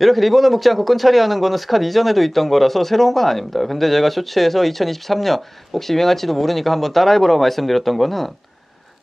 이렇게 리본을 묶지 않고 끈 처리하는 거는 스캇 이전에도 있던 거라서 새로운 건 아닙니다. 근데 제가 쇼츠에서 2023년 혹시 유행할지도 모르니까 한번 따라해보라고 말씀드렸던 거는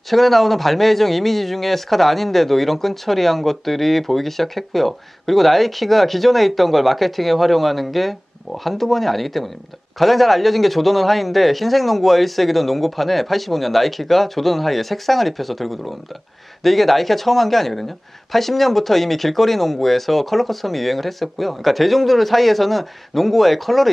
최근에 나오는 발매 예정 이미지 중에 스캇도 아닌데도 이런 끈 처리한 것들이 보이기 시작했고요. 그리고 나이키가 기존에 있던 걸 마케팅에 활용하는 게 뭐 한두 번이 아니기 때문입니다. 가장 잘 알려진 게 조던 원 하이인데 흰색 농구화 일색이던 농구판에 85년 나이키가 조던 원 하이에 색상을 입혀서 들고 들어옵니다. 근데 이게 나이키가 처음 한 게 아니거든요. 80년부터 이미 길거리 농구에서 컬러 custom이 유행을 했었고요. 그러니까 대중들 사이에서는 농구화에 컬러를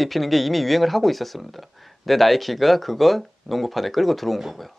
입히는 게 이미 유행을 하고 있었습니다. 근데 나이키가 그걸 농구판에 끌고 들어온 거고요.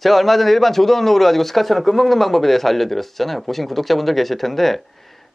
제가 얼마 전에 일반 조던 로우를 가지고 스캇처럼 끈 묶는 방법에 대해서 알려드렸었잖아요. 보신 구독자분들 계실 텐데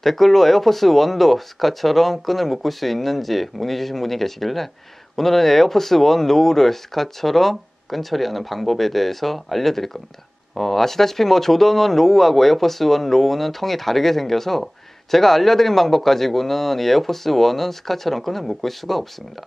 댓글로 에어포스 1도 스캇처럼 끈을 묶을 수 있는지 문의 주신 분이 계시길래 오늘은 에어포스 1 로우를 스캇처럼 끈 처리하는 방법에 대해서 알려드릴 겁니다. 어, 아시다시피 뭐 조던 1 로우하고 에어포스 1 로우는 tongue이 다르게 생겨서 제가 알려드린 방법 가지고는 이 에어포스 1은 스캇처럼 끈을 묶을 수가 없습니다.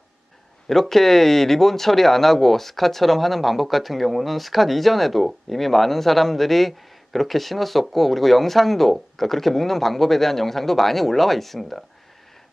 이렇게 리본 처리 안 하고 스캇처럼 하는 방법 같은 경우는 스캇 이전에도 이미 많은 사람들이 그렇게 신었었고 그리고 영상도 그러니까 그렇게 묶는 방법에 대한 영상도 많이 올라와 있습니다.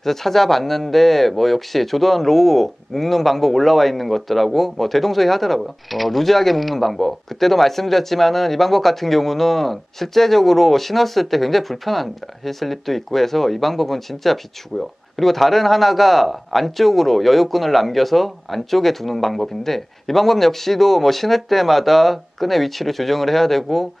그래서 찾아봤는데 뭐 역시 조던 로우 묶는 방법 올라와 있는 것들하고 뭐 대동소이 하더라고요. 어, loose하게 묶는 방법. 그때도 말씀드렸지만은 이 방법 같은 경우는 실제적으로 신었을 때 굉장히 불편합니다. heel slip도 있고 해서 이 방법은 진짜 비추고요. 그리고 다른 하나가 안쪽으로 여유끈을 남겨서 안쪽에 두는 방법인데 이 방법 역시도 뭐 신을 때마다 끈의 위치를 조정을 해야 되고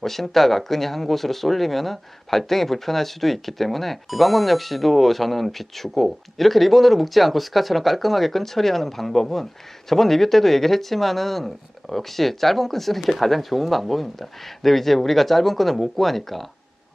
뭐 신다가 끈이 한 곳으로 쏠리면은 발등이 불편할 수도 있기 때문에 이 방법 역시도 저는 비추고 이렇게 리본으로 묶지 않고 스카처럼 깔끔하게 끈 처리하는 방법은 저번 리뷰 때도 얘기를 했지만은 역시 짧은 끈 쓰는 게 가장 좋은 방법입니다. 근데 이제 우리가 짧은 끈을 못 구하니까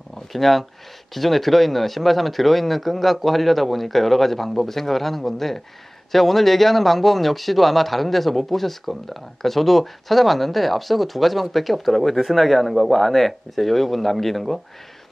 어, 그냥 기존에 들어있는 신발 사면 들어있는 끈 갖고 하려다 보니까 여러 가지 방법을 생각을 하는 건데 제가 오늘 얘기하는 방법 역시도 아마 다른 데서 못 보셨을 겁니다. 그러니까 저도 찾아봤는데 앞서 그 두 가지 방법밖에 없더라고요. 느슨하게 하는 거하고 안에 이제 여유분 남기는 거.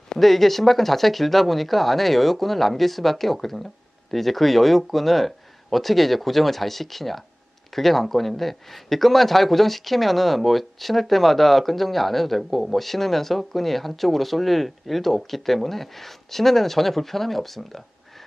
근데 이게 신발끈 자체가 길다 보니까 안에 여유끈을 남길 수밖에 없거든요. 근데 이제 그 여유끈을 어떻게 이제 고정을 잘 시키냐. 그게 관건인데 이 끈만 잘 고정시키면은 뭐 신을 때마다 끈 정리 안 해도 되고 뭐 신으면서 끈이 한쪽으로 쏠릴 일도 없기 때문에 신는 데는 전혀 불편함이 없습니다.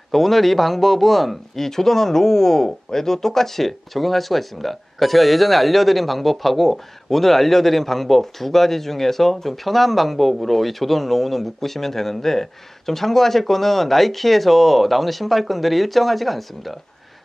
그러니까 오늘 이 방법은 이 조던원 로우에도 똑같이 적용할 수가 있습니다. 그러니까 제가 예전에 알려드린 방법하고 오늘 알려드린 방법 두 가지 중에서 좀 편한 방법으로 이 조던 로우는 묶으시면 되는데 좀 참고하실 거는 나이키에서 나오는 신발끈들이 일정하지가 않습니다.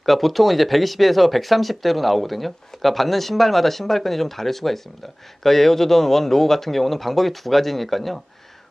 그러니까 보통은 이제 120에서 130대로 나오거든요. 그러니까 받는 신발마다 신발끈이 좀 다를 수가 있습니다. 그러니까 에어조던 원 로우 같은 경우는 방법이 두 가지니까요.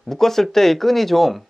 묶었을 때 이 끈이 좀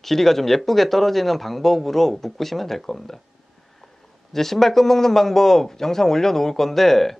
길이가 좀 예쁘게 떨어지는 방법으로 묶으시면 될 겁니다. 이제 신발 끈 묶는 방법 영상 올려놓을 건데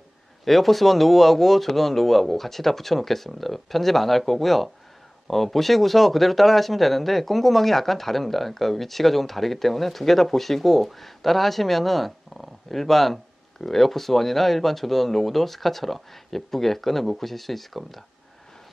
에어포스 원 로우하고 조던 로우하고 같이 다 붙여 놓겠습니다. 편집 안 할 거고요. 어, 보시고서 그대로 따라 하시면 되는데 끈구멍이 약간 다릅니다. 그러니까 위치가 조금 다르기 때문에 두 개 다 보시고 따라 하시면은 어, 일반 그 에어포스 원이나 일반 조던 로우도 스캇처럼 예쁘게 끈을 묶으실 수 있을 겁니다.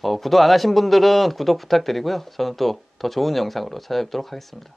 어, 구독 안 하신 분들은 구독 부탁드리고요. 저는 또 더 좋은 영상으로 찾아뵙도록 하겠습니다.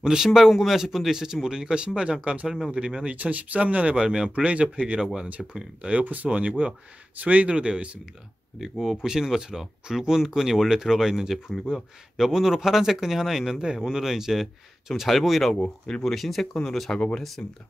먼저 신발 궁금해하실 분도 있을지 모르니까 신발 잠깐 설명드리면 2013년에 발매한 블레이저 팩이라고 하는 제품입니다. 에어포스 원이고요. 스웨이드로 되어 있습니다. 그리고 보시는 것처럼 굵은 끈이 원래 들어가 있는 제품이고요. 여분으로 파란색 끈이 하나 있는데 오늘은 이제 좀 잘 보이라고 일부러 흰색 끈으로 작업을 했습니다.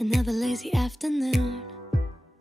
Another lazy afternoon.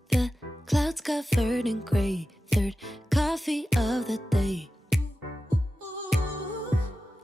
The clouds covered in gray. Third coffee of the day.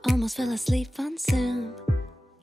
Almost fell asleep on Zoom.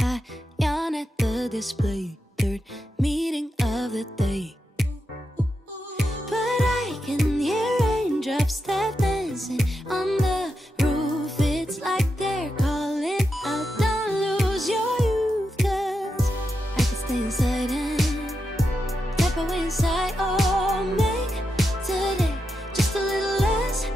I yawn at the display. Third meeting of the day.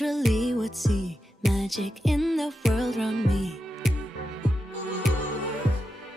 naturally would see magic in the world around me.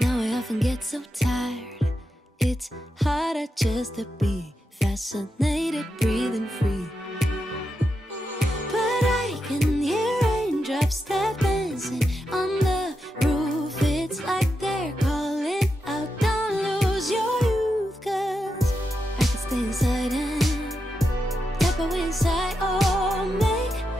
Now I often get so tired, it's harder just to be fascinated, breathing free.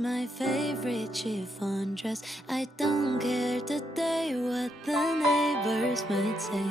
My favorite chiffon dress. I don't care today what the neighbors might say.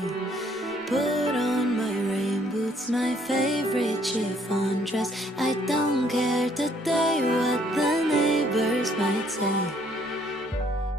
Put on my rain boots, my favorite chiffon dress. I don't care today what the neighbors might say.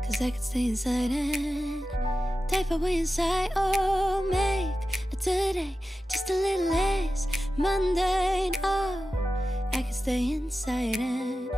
Cause I could stay inside and type away inside. Oh, make a today just a little less mundane. Oh, I could stay inside and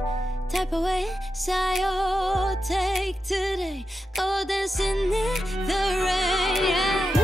type away inside. Oh, take today. Oh, Go dancing in the rain. Yeah.